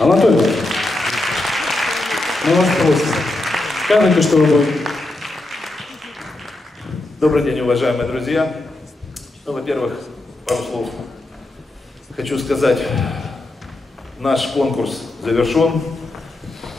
Анатолий, мы вас просим. Скажите, что вы будете. Добрый день, уважаемые друзья. Ну, во-первых, пару слов хочу сказать. Наш конкурс завершен,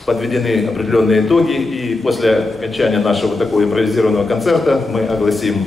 подведены определенные итоги, и после окончания нашего такого импровизированного концерта мы огласим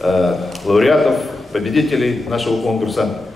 э, лауреатов, победителей нашего конкурса.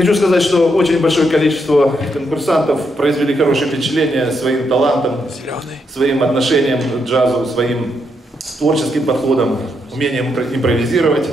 Хочу сказать, что очень большое количество конкурсантов произвели хорошее впечатление своим талантом, своим отношением к джазу, своим творческим подходом, умением импровизировать.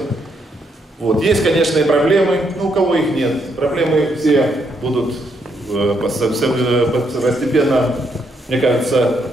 Вот. Есть, конечно, и проблемы, но у кого их нет. Проблемы все будут э, постепенно, мне кажется,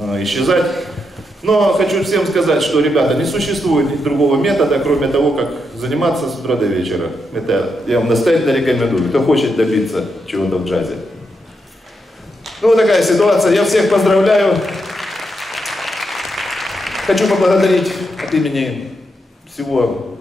э, исчезать. Но хочу всем сказать, что, ребята, не существует другого метода, кроме того, как заниматься с утра до вечера. Это я вам настоятельно рекомендую, кто хочет добиться чего-то в джазе. Ну, вот такая ситуация. Я всех поздравляю. Хочу поблагодарить от имени всего,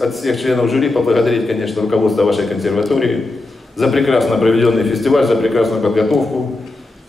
от всех членов жюри, поблагодарить, конечно, руководство вашей консерватории за прекрасно проведенный фестиваль, за прекрасную подготовку.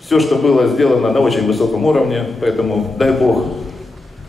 Все, что было сделано на очень высоком уровне, поэтому дай Бог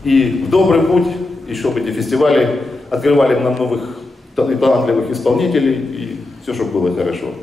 и в добрый путь, и чтобы эти фестивали открывали нам новых и талантливых исполнителей, и все, чтобы было хорошо.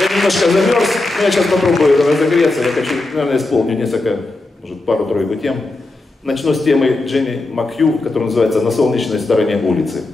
Я немножко замерз, но я сейчас попробую разогреться, я хочу, наверное, исполню несколько может, пару-тройку тем. Начну с темы Дженни Макью, которая называется «На солнечной стороне улицы».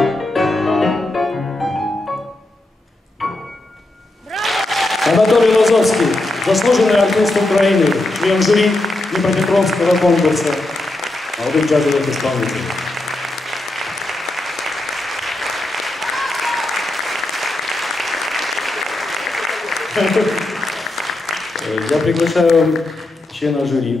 Члена жюри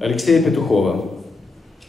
Алексея Петухова,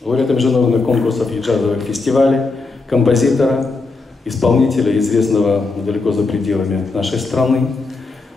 лауреата международных конкурсов и джазовых фестивалей, композитора, исполнителя, известного далеко за пределами нашей страны,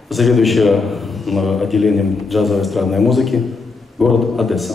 заведующего э, отделением джазовой эстрадной музыки, город Одесса.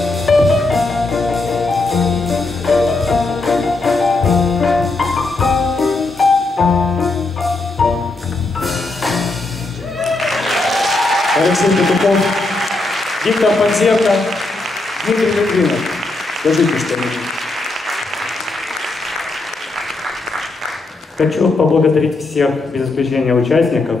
Всех, без исключения участников,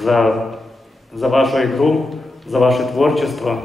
за, за вашу игру, за ваше творчество.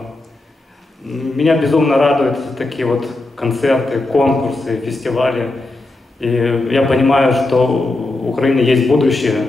Меня безумно радуют такие вот концерты, конкурсы, фестивали. И я понимаю, что у Украины есть будущее.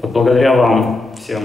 Вот благодаря вам всем.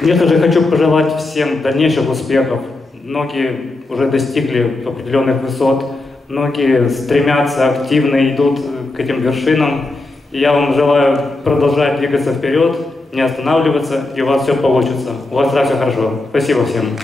Конечно же, хочу пожелать всем дальнейших успехов. Многие уже достигли определенных высот, многие стремятся, активно идут к этим вершинам. И я вам желаю продолжать двигаться вперед, не останавливаться, и у вас все получится. У вас всегда все хорошо. Спасибо всем.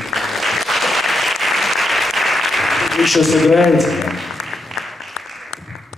Еще сыграете?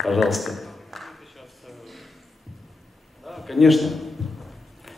Пожалуйста. Да, конечно.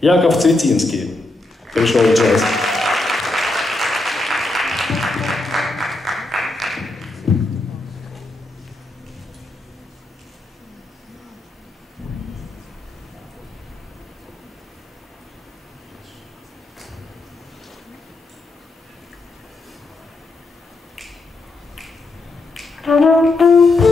Яков Цветинский пришел в.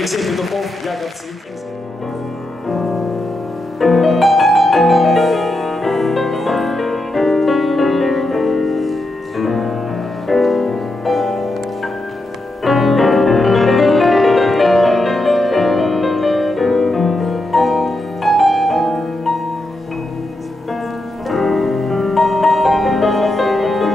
Алексей Петухов, Яков Цветинский.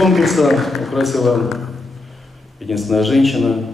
Конкурса украсила единственная женщина,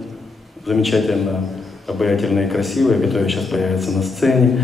замечательно обаятельная и красивая, которая сейчас появится на сцене.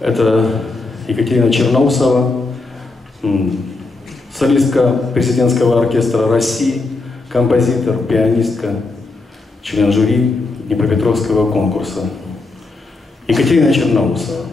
Это Екатерина Черноусова, солистка президентского оркестра России, композитор, пианистка, член жюри Днепропетровского конкурса. Екатерина Черноусова.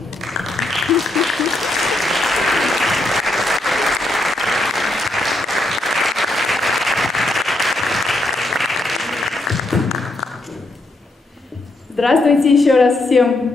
Еще раз всем.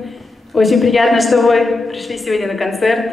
Очень приятно, что вы пришли сегодня на концерт.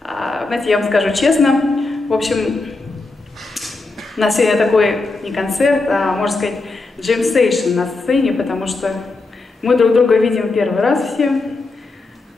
А, знаете, я вам скажу честно, в общем, у нас сегодня такой не концерт, а, можно сказать, джем стейшн на сцене, потому что мы друг друга видим первый раз все.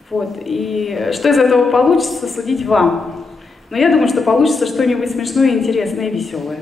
Вот. И что из этого получится, судить вам. Но я думаю, что получится что-нибудь смешное, интересное и веселое.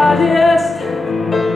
highest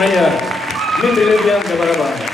prayer. Mimi Lilian Gabarabana.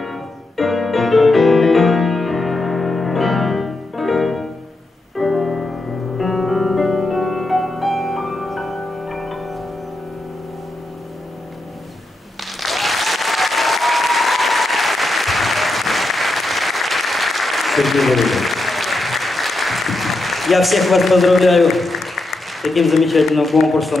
Всех вас поздравляю с таким замечательным конкурсом.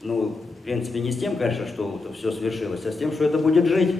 Ну, в принципе, не с тем, конечно, что это все свершилось, а с тем, что это будет жить.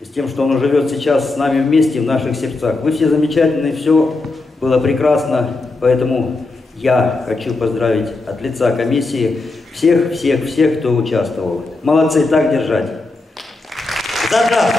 И с тем, что оно живет сейчас с нами вместе в наших сердцах. Вы все замечательные, все было прекрасно, поэтому я хочу поздравить от лица комиссии всех, всех, всех, кто участвовал. Молодцы, так держать. За джаз!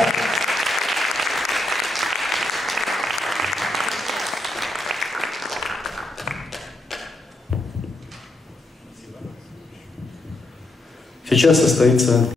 Сейчас состоится